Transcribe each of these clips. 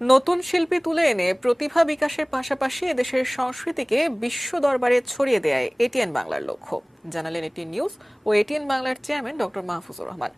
নতুন শিল্পী তুলে এনে প্রতিভা বিকাশের পাশাপাশি এদেশের সংস্কৃতিকে বিশ্ব দরবারে ছড়িয়ে দেয় এটিএন বাংলার লক্ষ্য। জানালেন এটি নিউজ ও এটিএন বাংলার চেয়ারম্যান ডক্টর মাহফুজুর রহমান।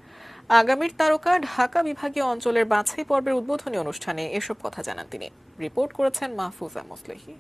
আগামীর তারকা ঢাকা বিভাগীয় অঞ্চলের বাছাই পর্বের উদ্বোধনী অনুষ্ঠানে এসব কথা জানান তিনি। রিপোর্ট করেছেন মাহফুজা মুসলিহি।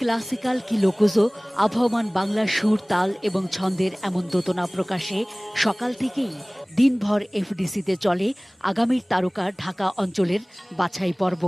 ক্লাসিক্যাল কি লোকজো আবহমান বাংলার সুর, তাল এবং ছন্দের এমন দোতনা প্রকাশে সকাল থেকেই দিনভর এফডিসিতে চলে আগামীর তারকা ঢাকা অঞ্চলের বাছাই পর্ব।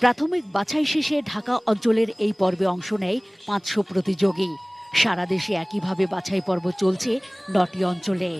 প্রাথমিক বাছাই শেষে ঢাকা অঞ্চলের এই পর্বে অংশ নেয় পাঁচশো প্রতিযোগী। সারা দেশে একইভাবে বাছাই পর্ব চলছে নটি অঞ্চলে।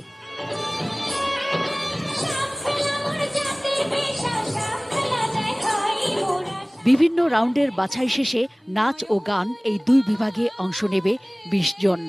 বিভিন্ন রাউন্ডের বাছাই শেষে নাচ ও গান এই দুই বিভাগে অংশ নেবে বিশ জন।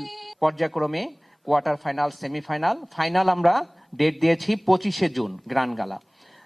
পর্যায়ক্রমে কোয়ার্টার ফাইনাল সেমিফাইনাল ফাইনাল আমরা ডেট দিয়েছি পঁচিশে জুন গ্রান গালা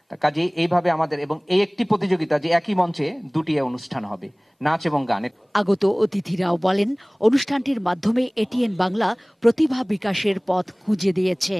তা কাজে এইভাবে আমাদের এবং এই একটি প্রতিযোগিতা যে একই মঞ্চে দুটি অনুষ্ঠান হবে নাচ এবং গানের আগত অতিথিরাও বলেন অনুষ্ঠানটির মাধ্যমে এটিএন বাংলা প্রতিভা বিকাশের পথ খুঁজে দিয়েছে।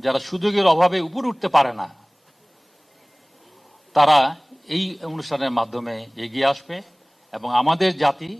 যারা সুযোগের অভাবে উপরে উঠতে পারে না তারা এই অনুষ্ঠানের মাধ্যমে এগিয়ে আসবে এবং আমাদের জাতি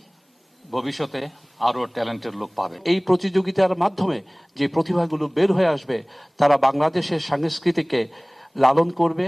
ভবিষ্যতে আরও ট্যালেন্টের লোক পাবে। এই প্রতিযোগিতার মাধ্যমে যে প্রতিভাগুলো বের হয়ে আসবে, তারা বাংলাদেশের সংস্কৃতিকে লালন করবে,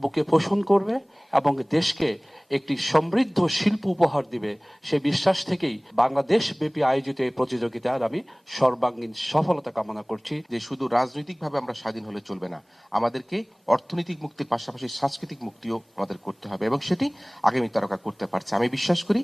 বুকে পোষণ করবে এবং দেশকে একটি সমৃদ্ধ শিল্প উপহার দিবে। সে বিশ্বাস থেকেই বাংলাদেশ ব্যাপী আয়োজিত এই প্রতিযোগিতার আমি সর্বাঙ্গীন সফলতা কামনা করছি যে শুধু রাজনৈতিকভাবে আমরা স্বাধীন হলে চলবে না, আমাদেরকে অর্থনৈতিক মুক্তির পাশাপাশি সাংস্কৃতিক মুক্তিও আমাদের করতে হবে এবং সেটি আগামী তারকা করতে পারছে। আমি বিশ্বাস করি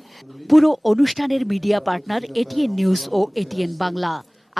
পুরো অনুষ্ঠানের মিডিয়া পার্টনার এটিএন নিউজ ও এটিএন বাংলা।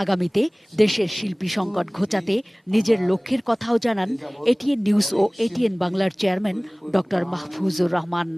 আগামীতে দেশের শিল্পী সংকট ঘোচাতে নিজের লক্ষ্যের কথাও জানান এটিএন নিউজ ও এটিএন বাংলার চেয়ারম্যান ডক্টর মাহফুজুর রহমান।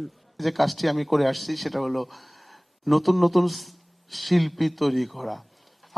যে কাজটি আমি করে আসছি সেটা হলো নতুন নতুন শিল্পী তৈরি করা।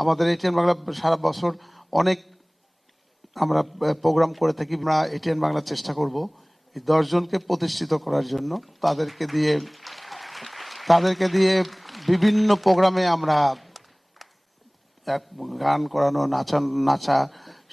আমাদের এটিএন বাংলা সারা বছর অনেক আমরা প্রোগ্রাম করে থাকি আমরা এটিএন বাংলা চেষ্টা করব এই দশজনকে প্রতিষ্ঠিত করার জন্য। তাদেরকে দিয়ে তাদেরকে দিয়ে বিভিন্ন প্রোগ্রামে আমরা এক গান করানো নাচান নাচা নাচা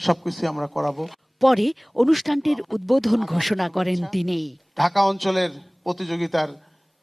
সবকিছু আমরা করাবো। পরে অনুষ্ঠানটির উদ্বোধন ঘোষণা করেন তিনি। ঢাকা অঞ্চলের প্রতিযোগিতার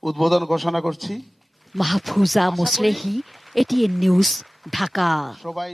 উদ্বোধন ঘোষণা করছি। Mahfuza Muslehi ATN news Dhaka. সবাই